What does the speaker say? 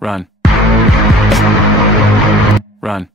Run. Run.